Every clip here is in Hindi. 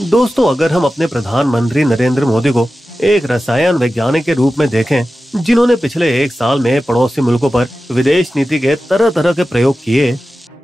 दोस्तों, अगर हम अपने प्रधानमंत्री नरेंद्र मोदी को एक रसायन वैज्ञानिक के रूप में देखें, जिन्होंने पिछले एक साल में पड़ोसी मुल्कों पर विदेश नीति के तरह तरह के प्रयोग किए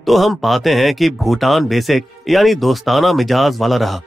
तो हम पाते हैं कि भूटान बेसिक, यानी दोस्ताना मिजाज वाला रहा।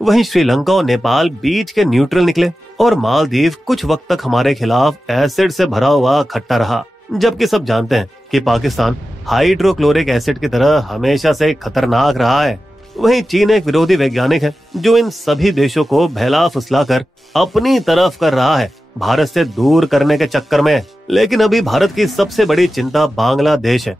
वहीं श्रीलंका और नेपाल बीच के न्यूट्रल निकले और मालदीव कुछ वक्त तक हमारे खिलाफ एसिड से भरा हुआ खट्टा रहा। जबकि सब जानते हैं कि पाकिस्तान हाइड्रोक्लोरिक एसिड की तरह हमेशा से खतरनाक रहा है। वहीं चीन एक विरोधी वैज्ञानिक है, जो इन सभी देशों को भैला फुसलाकर अपनी तरफ़ कर रहा है, भारत से दूर करने के चक्कर में लेकिन अभी भारत की सबसे बड़ी चिंता बांग्लादेश है,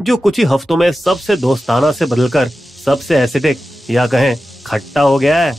जो कुछ ही हफ्तों में सबसे दोस्ताना से बदलकर सबसे एसिडिक, या कहें खट्टा हो गया है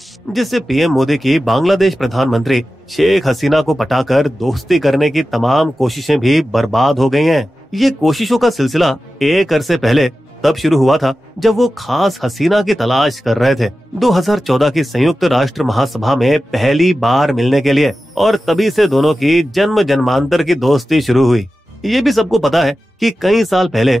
जिससे पीएम मोदी की बांग्लादेश प्रधानमंत्री शेख हसीना को पटाकर दोस्ती करने की तमाम कोशिशें भी बर्बाद हो गई हैं। ये कोशिशों का सिलसिला एक अरसे पहले तब शुरू हुआ था जब वो खास हसीना की तलाश कर रहे थे। 2014 की संयुक्त राष्ट्र महासभा में पहली बार मिलने के लिए और तभी से दोनों की जन्म जन्मांतर की दोस्ती शुरू हुई। ये भी सबको पता है कि कई साल पहले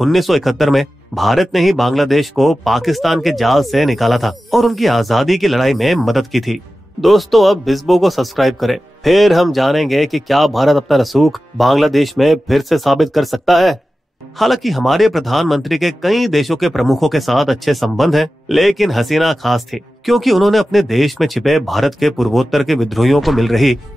1971 में, भारत ने ही बांग्लादेश को पाकिस्तान के जाल से निकाला था और उनकी आज़ादी की लड़ाई में मदद की थी। दोस्तों, अब बिस्बो को सब्सक्राइब करें। फिर हम जानेंगे कि क्या भारत अपना रसूख बांग्लादेश में फिर से साबित कर सकता है। हालाँकि हमारे प्रधानमंत्री के कई देशों के प्रमुखों के साथ अच्छे संबंध हैं, लेकिन हसीना खास थी क्योंकि उन्होंने अपने देश में छिपे भारत के पूर्वोत्तर के विद्रोहियों को मिल रही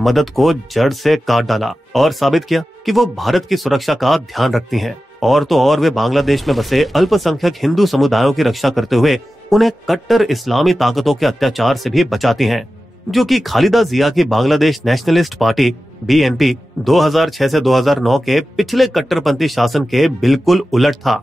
मदद को जड़ से काट डाला और साबित किया कि वो भारत की सुरक्षा का ध्यान रखती हैं। और तो और वे बांग्लादेश में बसे अल्पसंख्यक हिंदू समुदायों की रक्षा करते हुए उन्हें कट्टर इस्लामी ताकतों के अत्याचार से भी बचाती हैं जो कि खालिदा जिया की बांग्लादेश नेशनलिस्ट पार्टी बीएनपी 2006 से 2009 के पिछले कट्टरपंथी शासन के बिल्कुल उलट था।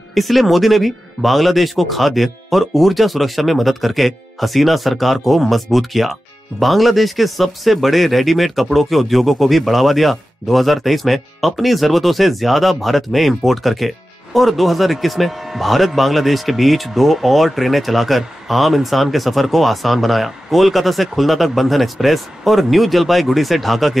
इसलिए मोदी ने भी बांग्लादेश को खाद्य और ऊर्जा सुरक्षा में मदद करके हसीना सरकार को मज़बूत किया। बांग्लादेश के सबसे बड़े रेडीमेड कपड़ों के उद्योगों को भी बढ़ावा दिया। 2023 में अपनी जरूरतों से ज़्यादा भारत में इंपोर्ट करके। और 2021 में भारत बांग्लादेश के बीच दो और ट्रेनें चलाकर आम इंसान के सफ़र को आसान बनाया। कोलकाता से खुलना तक बंधन एक्सप्रेस और न्यू जलपाईगुड़ी से ढाका के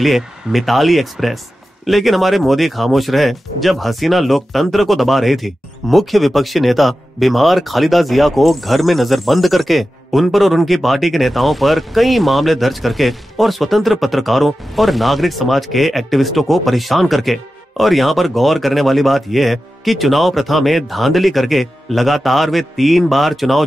लिए मिताली एक्सप्रेस। लेकिन हमारे मोदी खामोश रहे जब हसीना लोकतंत्र को दबा रही थी। मुख्य विपक्षी नेता बीमार खालिदा जिया को घर में नज़र बंद करके, उन पर और उनकी पार्टी के नेताओं पर कई मामले दर्ज करके और स्वतंत्र पत्रकारों और नागरिक समाज के एक्टिविस्टों को परेशान करके। और यहाँ पर गौर करने वाली बात यह है कि चुनाव प्रथा में धांधली करके लगातार वे तीन बार चुनाव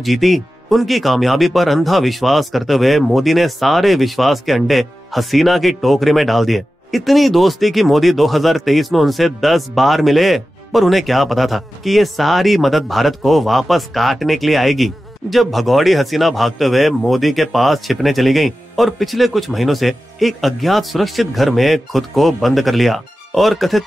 जीती। उनकी कामयाबी पर अंधा विश्वास करते हुए मोदी ने सारे विश्वास के अंडे हसीना की टोकरी में डाल दिए। इतनी दोस्ती की मोदी 2023 में उनसे 10 बार मिले, पर उन्हें क्या पता था कि ये सारी मदद भारत को वापस काटने के लिए आएगी। जब भगौड़ी हसीना भागते हुए मोदी के पास छिपने चली गई और पिछले कुछ महीनों से एक अज्ञात सुरक्षित घर में खुद को बंद कर लिया। और कथित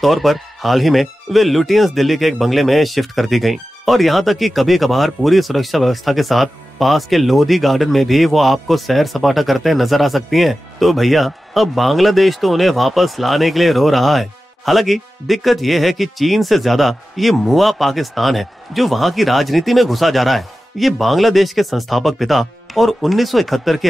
तौर पर हाल ही में वे लुटियंस दिल्ली के एक बंगले में शिफ्ट कर दी गई और यहाँ तक कि कभी कभार पूरी सुरक्षा व्यवस्था के साथ पास के लोधी गार्डन में भी वो आपको सैर सपाटा करते नज़र आ सकती हैं। तो भैया, अब बांग्लादेश तो उन्हें वापस लाने के लिए रो रहा है। हालाँकि दिक्कत ये है कि चीन से ज़्यादा ये मुआ पाकिस्तान है, जो वहाँ की राजनीति में घुसा जा रहा है। ये बांग्लादेश के संस्थापक पिता और 1971 के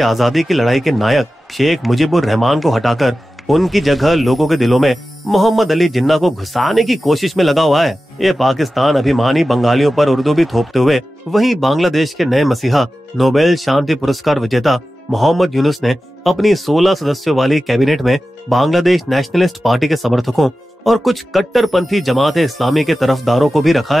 आज़ादी की लड़ाई के नायक शेख मुजीबुर रहमान को हटाकर उनकी जगह लोगों के दिलों में मोहम्मद अली जिन्ना को घुसाने की कोशिश में लगा हुआ है। ये पाकिस्तान अभिमानी बंगालियों पर उर्दू भी थोपते हुए वहीं बांग्लादेश के नए मसीहा, नोबेल शांति पुरस्कार विजेता मोहम्मद यूनुस ने अपनी 16 सदस्यों वाली कैबिनेट में बांग्लादेश नेशनलिस्ट पार्टी के समर्थकों और कुछ कट्टरपंथी जमात इस्लामी के तरफदारों को भी रखा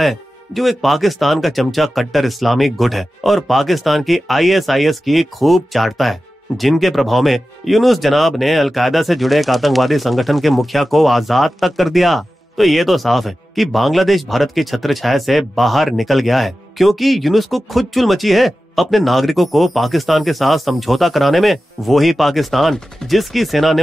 है, जो एक पाकिस्तान का चमचा कट्टर इस्लामिक गुट है और पाकिस्तान की आईएसआईएस की खूब चाटता है। जिनके प्रभाव में यूनुस जनाब ने अलकायदा से जुड़े एक आतंकवादी संगठन के मुखिया को आज़ाद तक कर दिया। तो ये तो साफ़ है कि बांग्लादेश भारत की छत्र छाया से बाहर निकल गया है, क्योंकि यूनुस को खुद चुल मची है अपने नागरिकों को पाकिस्तान के साथ समझौता कराने में, वो ही पाकिस्तान, जिसकी सेना ने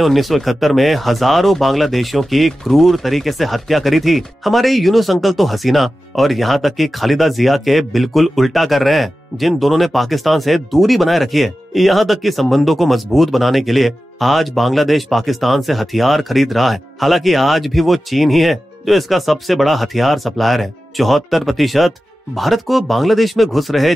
1971 में हज़ारों बांग्लादेशियों की क्रूर तरीके से हत्या करी थी। हमारे यूनुस अंकल तो हसीना और यहाँ तक कि खालिदा जिया के बिल्कुल उल्टा कर रहे हैं, जिन दोनों ने पाकिस्तान से दूरी बनाए रखी है। यहाँ तक कि संबंधों को मज़बूत बनाने के लिए आज बांग्लादेश पाकिस्तान से हथियार खरीद रहा है। हालाँकि आज भी वो चीन ही है, जो इसका सबसे बड़ा हथियार सप्लायर है। चौहत्तर प्रतिशत भारत को बांग्लादेश में घुस रहे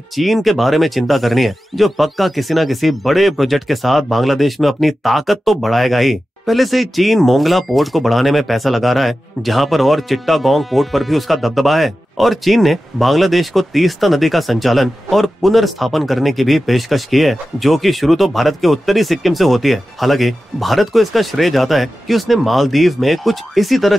चीन के बारे में चिंता करनी है, जो पक्का किसी न किसी बड़े प्रोजेक्ट के साथ बांग्लादेश में अपनी ताकत तो बढ़ाएगा ही। पहले से चीन मोंगला पोर्ट को बढ़ाने में पैसा लगा रहा है, जहाँ पर और चिट्टा गोंग पोर्ट पर भी उसका दबदबा है। और चीन ने बांग्लादेश को तीस्ता नदी का संचालन और पुनर्स्थापन करने की भी पेशकश की है, जो कि शुरू तो भारत के उत्तरी सिक्किम से होती है। हालाँकि, भारत को इसका श्रेय जाता है कि उसने मालदीव में कुछ इसी तरह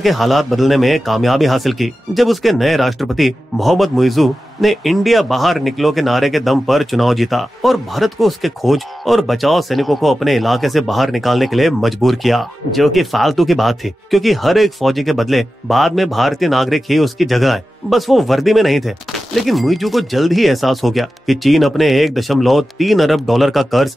के हालात बदलने में कामयाबी हासिल की, जब उसके नए राष्ट्रपति मोहम्मद मुइजू ने इंडिया बाहर निकलो के नारे के दम पर चुनाव जीता और भारत को उसके खोज और बचाव सैनिकों को अपने इलाके से बाहर निकालने के लिए मजबूर किया, जो कि फालतू की बात थी, क्योंकि हर एक फौजी के बदले बाद में भारतीय नागरिक ही उसकी जगह है। बस वो वर्दी में नहीं थे। लेकिन मुइजू को जल्द ही एहसास हो गया कि चीन अपने एक दशमलव तीन अरब डॉलर का कर्ज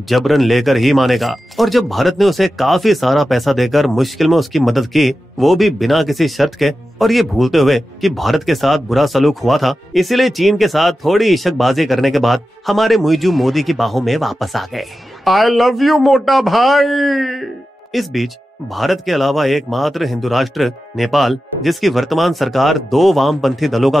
जबरन लेकर ही मानेगा। और जब भारत ने उसे काफ़ी सारा पैसा देकर मुश्किल में उसकी मदद की वो भी बिना किसी शर्त के। और ये भूलते हुए कि भारत के साथ बुरा सलूक हुआ था इसीलिए चीन के साथ थोड़ी इशकबाजी करने के बाद हमारे मुइजू मोदी की बाहों में वापस आ गए। आई लव यू मोटा भाई। इस बीच भारत के अलावा एकमात्र हिंदू राष्ट्र, नेपाल, जिसकी वर्तमान सरकार दो वामपंथी दलों का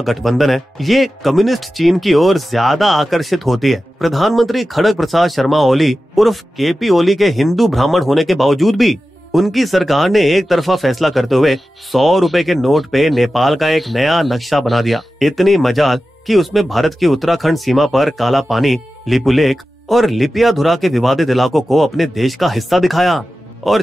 गठबंधन है। ये कम्युनिस्ट चीन की ओर ज़्यादा आकर्षित होती है। प्रधानमंत्री खड़ग प्रसाद शर्मा ओली उर्फ़ के पी ओली के हिंदू ब्राह्मण होने के बावजूद भी, उनकी सरकार ने एक तरफा फैसला करते हुए सौ रूपए के नोट पे नेपाल का एक नया नक्शा बना दिया। इतनी मजाल कि उसमें भारत की उत्तराखंड सीमा पर काला पानी लिपुलेख और लिपियाधुरा के विवादित इलाकों को अपने देश का हिस्सा दिखाया। और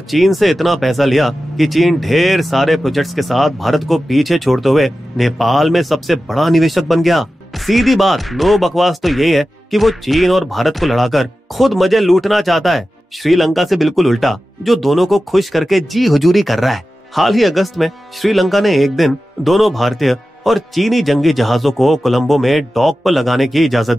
चीन से इतना पैसा लिया कि चीन ढेर सारे प्रोजेक्ट्स के साथ भारत को पीछे छोड़ते हुए नेपाल में सबसे बड़ा निवेशक बन गया। सीधी बात, नो बकवास तो यही है कि वो चीन और भारत को लड़ाकर खुद मज़े लूटना चाहता है। श्रीलंका से बिल्कुल उल्टा, जो दोनों को खुश करके जी हुजूरी कर रहा है। हाल ही अगस्त में श्रीलंका ने एक दिन दोनों भारतीय और चीनी जंगी जहाजों को कोलंबो में डॉक पर लगाने की इजाज़त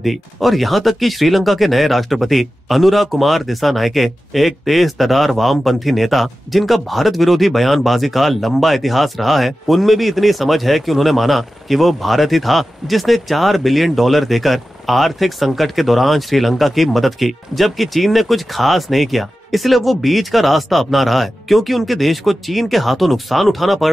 दी। और यहाँ तक कि श्रीलंका के नए राष्ट्रपति अनुराग कुमार दिशा नायके एक तेज तदार वामपंथी नेता, जिनका भारत विरोधी बयानबाजी का लंबा इतिहास रहा है, उनमें भी इतनी समझ है कि उन्होंने माना कि वो भारत ही था जिसने चार बिलियन डॉलर देकर आर्थिक संकट के दौरान श्रीलंका की मदद की, जबकि चीन ने कुछ खास नहीं किया। इसलिए वो बीच का रास्ता अपना रहा है, क्योंकि उनके देश को चीन के हाथों नुकसान उठाना पड़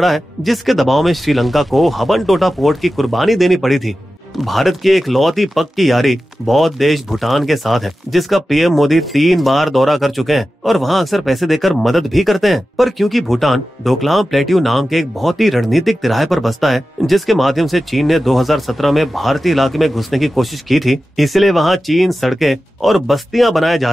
रहा है, जिसके दबाव में श्रीलंका को हबन टोटा पोर्ट की कुर्बानी देनी पड़ी थी। भारत की एक लौती पक्की यारी बौद्ध देश भूटान के साथ है, जिसका पीएम मोदी तीन बार दौरा कर चुके हैं और वहाँ अक्सर पैसे देकर मदद भी करते हैं। पर क्योंकि भूटान डोकलाम प्लेट्यू नाम के एक बहुत ही रणनीतिक तिराहे पर बसता है, जिसके माध्यम से चीन ने 2017 में भारतीय इलाके में घुसने की कोशिश की थी, इसलिए वहाँ चीन सड़कें और बस्तियाँ बनाया जा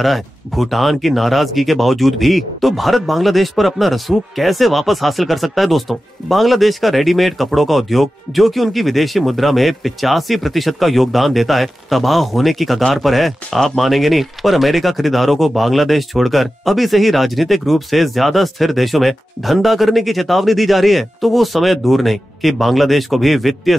रहा है। भूटान की नाराज़गी के बावजूद भी तो भारत बांग्लादेश पर अपना रसूख कैसे वापस हासिल कर सकता है दोस्तों? बांग्लादेश का रेडीमेड कपड़ों का उद्योग, जो कि उनकी विदेशी मुद्रा में पिचासी प्रतिशत का योगदान देता है, तबाह होने की कगार पर है। आप मानेंगे नहीं, पर अमेरिका खरीदारों को बांग्लादेश छोड़कर अभी से ही राजनीतिक रूप से ज़्यादा स्थिर देशों में धंधा करने की चेतावनी दी जा रही है तो वो समय दूर नहीं कि बांग्लादेश को भी वित्तीय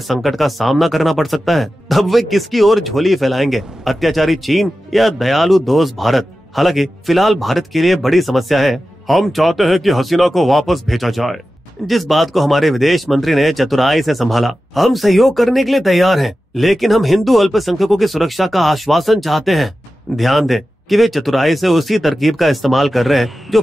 संकट का सामना करना पड़ सकता है। तब वे किसकी ओर झोली फैलाएँगे, अत्याचारी चीन या दयालु दोस्त भारत? हालाँकि, फ़िलहाल भारत के लिए बड़ी समस्या है। हम चाहते हैं कि हसीना को वापस भेजा जाए। जिस बात को हमारे विदेश मंत्री ने चतुराई से संभाला हम सहयोग करने के लिए तैयार हैं, लेकिन हम हिंदू अल्पसंख्यकों की सुरक्षा का आश्वासन चाहते हैं। ध्यान दें कि वे चतुराई से उसी तरकीब का इस्तेमाल कर रहे हैं जो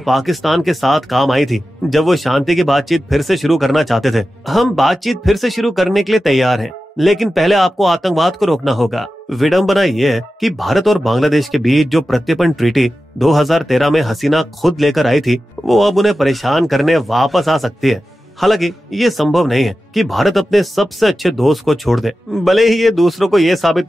पाकिस्तान के साथ काम आई थी जब वो शांति की बातचीत फिर से शुरू करना चाहते थे। हम बातचीत फिर से शुरू करने के लिए तैयार हैं लेकिन पहले आपको आतंकवाद को रोकना होगा। विडम्बना ये है कि भारत और बांग्लादेश के बीच जो प्रत्यर्पण ट्रीटी 2013 में हसीना खुद लेकर आई थी, वो अब उन्हें परेशान करने वापस आ सकती है। हालाँकि, ये संभव नहीं है कि भारत अपने सबसे अच्छे दोस्त को छोड़ दे। भले ही ये दूसरों को ये साबित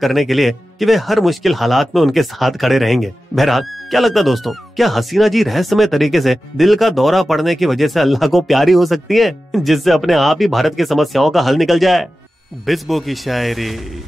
करने के लिए कि वे हर मुश्किल हालात में उनके साथ खड़े रहेंगे। बहरहाल, क्या लगता है दोस्तों, क्या हसीना जी रहस्यमय तरीके से दिल का दौरा पड़ने की वजह से अल्लाह को प्यारी हो सकती है, जिससे अपने आप ही भारत की समस्याओं का हल निकल जाए? बिस्बो की शायरी।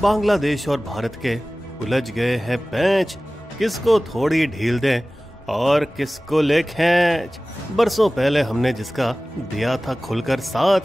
बांग्लादेश और भारत के उलझ गए हैं पैंच। किसको थोड़ी ढील दें और किसको ले खेच? बरसों पहले हमने जिसका दिया था खुलकर साथ,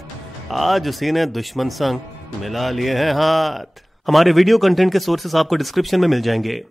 आज उसी ने दुश्मन संग मिला लिए हैं हाथ। हमारे वीडियो कंटेंट के सोर्सेस आपको डिस्क्रिप्शन में मिल जाएँगे।